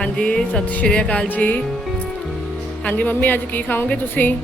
ਹਾਂਜੀ, ਸਤਿ ਸ਼੍ਰੀ ਅਕਾਲ ਜੀ। ਹਾਂਜੀ, ਮੰਮੀ, ਅੱਜ ਕੀ ਖਾਓਗੇ ਤੁਸੀਂ?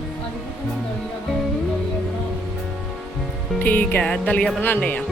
ਠੀਕ ਹੈ, ਦਲੀਆ ਬਣਾਉਂਦੇ ਆ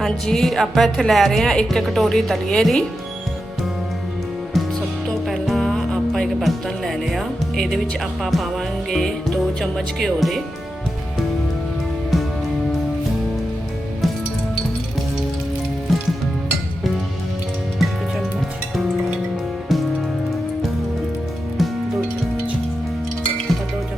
ਹਾਂਜੀ, ਆਪਾਂ ਇੱਥੇ ਲੈ ਰਹੇ ਆ ਇੱਕ ਕਟੋਰੀ ਦਲੀਏ ਦੀ। ਸਭ ਤੋਂ ਪਹਿਲਾਂ ਆਪਾਂ ਇੱਕ ਬਰਤਨ ਲੈ ਲਿਆ। ਇਹਦੇ ਵਿੱਚ ਆਪਾਂ ਪਾਵਾਂਗੇ 2 ਚਮਚ ਘਿਓ ਦੇ।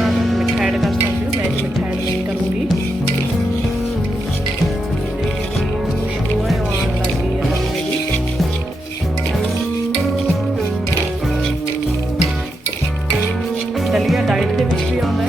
ਦਲੀਆ ਬਣਾਉਣਾ ਮਿੱਠਾ ਐਡ ਕਰ ਸਕਦੇ ਹੋ ਮੈਂ ਇਹ ਮਿੱਠਾ ਐਡ ਨਹੀਂ ਕਰੂੰਗੀ ਇਹਦੇ ਜਿਹੜੀ ਖੁਸ਼ਬੂ ਹੈ ਉਹ ਆਉਣ ਲੱਗ ਗਈ ਹੈ ਦਲੀਆ ਡਾਈਟ ਦੇ ਵਿੱਚ ਵੀ ਆਉਂਦਾ ਹੈ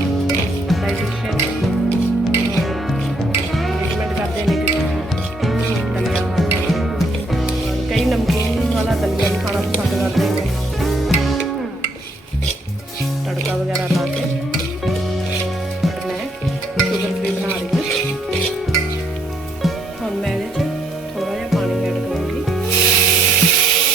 ਡਾਈਟੀਸ਼ੀਅਨ ਰეკਮੈਂਡ ਕਰਦੇ ਨੇ। ਕਿ।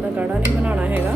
ਜ਼ਿਆਦਾ ਗਾੜਾ ਨਹੀਂ ਬਣਾਉਣਾ ਹੈਗਾ।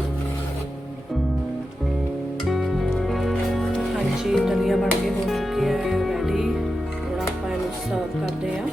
ਹਾਂਜੀ, ਦਲੀਆ ਬਣ ਕੇ ਹੋ ਚੁੱਕੀ ਹੈ ਰੈਡੀ ਹੁਣ ਆਪਾਂ ਇਹਨੂੰ ਸਰਵ ਕਰਦੇ ਆ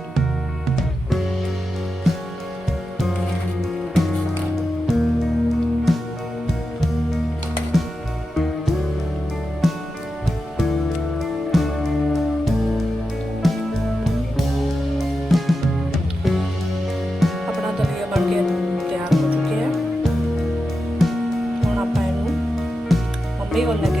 ਮੰਮੀ ਕੋਲ ਲੈ ਕੇ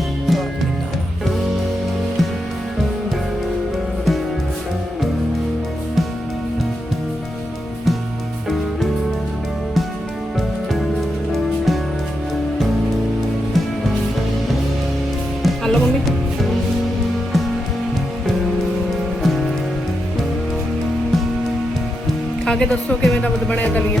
ਖਾ ਕੇ ਦੱਸੋ ਕਿਵੇਂ ਦਾ ਬਣਿਆ ਦਲੀਆ?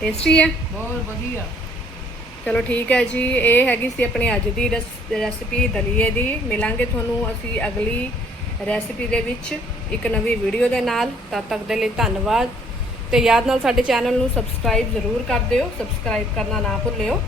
ਟੇਸਟੀ ਹੈ? ਬਹੁਤ ਵਧੀਆ। ਚਲੋ ਠੀਕ ਹੈ ਜੀ ਇਹ ਹੈਗੀ ਸੀ ਆਪਣੀ ਅੱਜ ਦੀ ਰੈਸ- ਰੈਸਿਪੀ ਦਲੀਏ ਦੀ। ਮਿਲਾਂਗੇ ਤੁਹਾਨੂੰ ਅਸੀਂ ਅਗਲੀ ਰੈਸਿਪੀ ਦੇ ਵਿੱਚ ਇੱਕ ਨਵੀਂ ਵੀਡੀਓ ਦੇ ਨਾਲ। ਤਦ ਤੱਕ ਦੇ ਲਈ ਧੰਨਵਾਦ। ਤੇ ਯਾਦ ਨਾਲ ਸਾਡੇ ਚੈਨਲ ਨੂੰ ਸਬਸਕ੍ਰਾਈਬ ਜ਼ਰੂਰ ਕਰ ਦਿਓ ਸਬਸਕ੍ਰਾਈਬ ਕਰਨਾ ਨਾ ਭੁੱਲਿਓ।